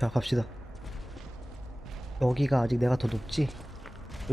자 갑시다 여기가 아직 내가 더 높지?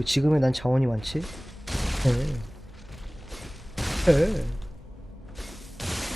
지금의 난 자원이 많지? 에. 에.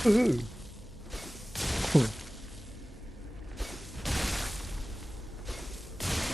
으. 후.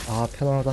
아 편안하다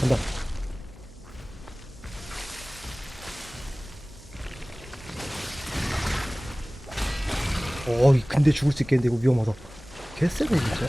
간다 어이 근데 죽을 수 있겠는데 이거 위험하다. 개쎄네 진짜.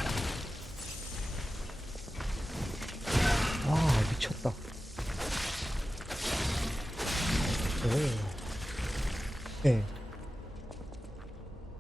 아 미쳤다. 오. 네.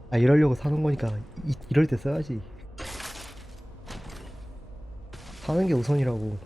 아 이러려고 사는 거니까 이, 이럴 때 써야지. 사는 게 우선이라고